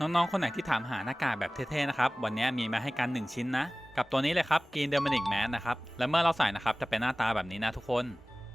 น้องๆ คนไหนที่ถามหาหน้ากากแบบเท่ๆ นะครับ วันนี้มีมาให้กัน 1 ชิ้นนะ กับตัวนี้เลยครับกรีนเดอร์มานิกแมสนะครับ และเมื่อเราใส่นะครับ จะเป็นหน้าตาแบบนี้นะทุกคน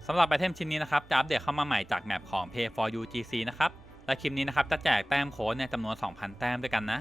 สำหรับไอเทมชิ้นนี้นะครับ จะอัปเดตเข้ามาใหม่จากแมปของ Pay for UGC นะครับ และคลิปนี้นะครับ จะแจกแต้มโค้ดเนี่ยจำนวน 2,000 แต้มด้วยกันนะ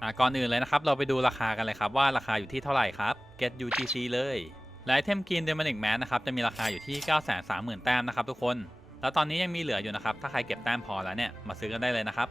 อ่าก่อนอื่นเลยนะครับ เราไปดูราคากันเลยครับว่าราคาอยู่ที่เท่าไหร่ครับ Get UGC เลย และไอเทมกรีนเดอร์มานิกแมสนะครับจะมีราคาอยู่ที่ 930,000 แต้มนะครับทุกคน แล้วตอนนี้ยังมีเหลืออยู่นะครับถ้าใครเก็บแต้มพอแล้วเนี่ยมาซื้อกันได้เลยนะครับ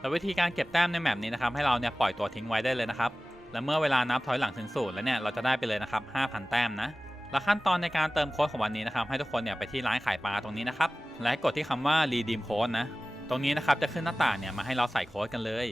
แล้ววิธีการเก็บแต้มในแมปนี้นะครับให้เราเนี่ยปล่อยตัวทิ้งไว้ได้เลยนะครับ และเมื่อเวลานับถอยหลังถึงศูนย์แล้วเนี่ยเราจะได้ไปเลยนะครับ5,000 แต้มนะและขั้นตอนในการเติมโค้ดของวันนี้นะครับให้ทุกคนเนี่ยไปที่ร้านขายปลาตรงนี้นะครับและกดที่คำว่า redeem code นะตรงนี้นะครับจะขึ้นหน้าต่างเนี่ยมาให้เราใส่โค้ดกันเลย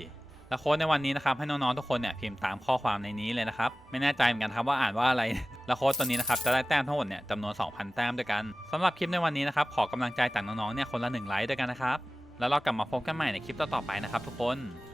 และโค้ดในวันนี้นะครับให้น้องๆทุกคนเนี่ยพิมพ์ตามข้อความในนี้เลยนะครับไม่แน่ใจเหมือนกันครับว่าอ่านว่าอะไรและโค้ดตัวนี้นะครับจะได้แต้มทั้งหมดเนี่ยจำนวน 2,000 แต้มด้วยกันสำหรับคลิปในวันนี้นะครับขอกำลังใจจากน้องๆเนี่ยคนละหนึ่งไลค์ด้วยกันนะครับ แล้วเรากลับมาพบกันใหม่ในคลิปต่อๆไปนะครับทุกคน